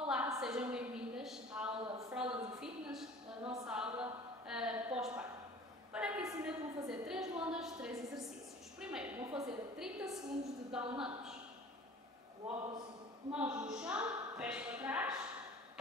Olá, sejam bem-vindas à aula Fraldas e Fitness, a nossa aula uh, pós-parto. Para aquecimento vão fazer 3 rondas, 3 exercícios. Primeiro vão fazer 30 segundos de down lunge. Colocam-se mãos no chão, pés para trás,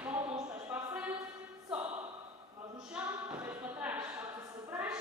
voltam os pés para a frente, sobem. Mãos no chão, pés para trás, saltos para trás,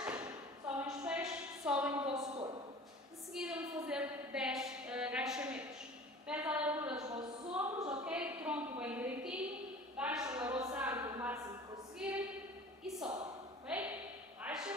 sobem os pés, sobem o vosso corpo. De seguida vão fazer 10 uh, agachamentos. Pés à largura dos vossos ombros, ok? Tronco bem direitinho. Baixam a vossa árvore o máximo que conseguirem e sobem, ok? Baixa,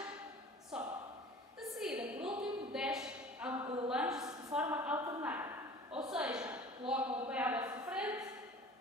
sobe. De seguida, por último, 10 lanches de forma alternada. Ou seja, colocam o pé à vossa frente,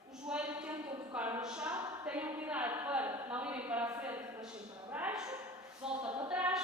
o joelho tentam tocar no chão, tenham cuidado para não irem para a frente, mas sim para baixo, volta para trás,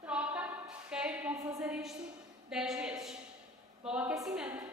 troca, ok? Vão fazer isto 10 vezes. Bom aquecimento.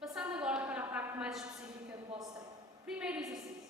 Passando agora para a parte mais específica do vosso treino. Primeiro exercício.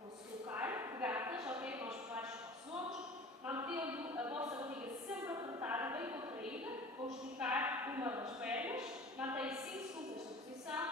Vão-se colocar, gatas, ok? Mãos por baixo dos ombros, mantendo a vossa barriga sempre apertada, bem contraída. Vão esticar uma das pernas, mantém 5 segundos esta posição,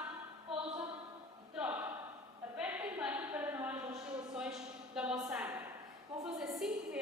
pousa e troca. Apertem bem para não haja oscilações da vossa anca. Vão fazer 5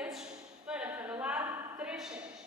vezes para cada lado, 3 séries.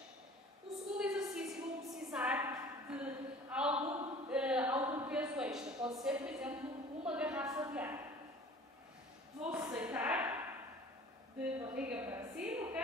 O segundo exercício vão precisar de algo uh, algum peso extra. Pode ser, por exemplo, uma garrafa de água. Vou-se deitar de barriga para cima, ok?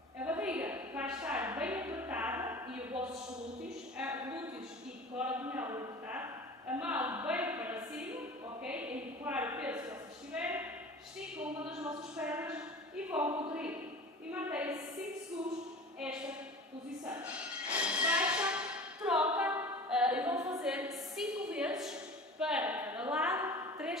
A barriga vai estar bem apertada e os vossos glúteos, glúteos e cora de mel apertado. A mão bem para cima, ok? Empurrar o peso que vocês tiverem. Esticam uma das vossas pernas e vão contrair. E mantém 5 segundos esta posição. Baixa, troca Uh, eu vou fazer 5 vezes para cada lado, 3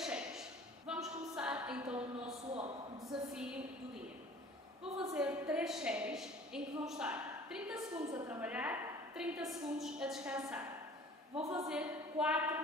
séries. Vamos começar então o nosso desafio do dia. Vou fazer 3 séries em que vão estar 30 segundos a trabalhar, 30 segundos a descansar. Vou fazer 4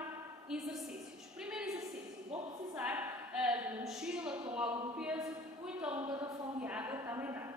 exercícios. Primeiro exercício, vou precisar uh, de mochila com algum peso ou então um garrafão de água, também dá.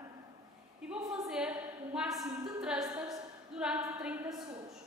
E vou fazer o máximo de thrusters durante 30 segundos.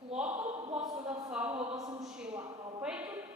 Colocam o vosso garrafão ou a vossa mochila ao peito,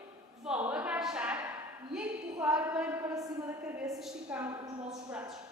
vão agachar e empurrar bem para cima da cabeça, esticando os vossos braços.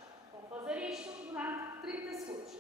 Fazer isto durante 30 segundos.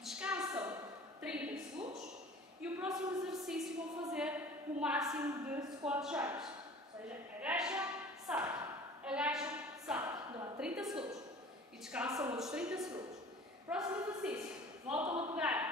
Descansam 30 segundos e o próximo exercício vão fazer o máximo de squat jars. Ou seja, agacha, salta, agacha, salta, durante 30 segundos. E descansam outros 30 segundos. Próximo exercício. Voltam a pegar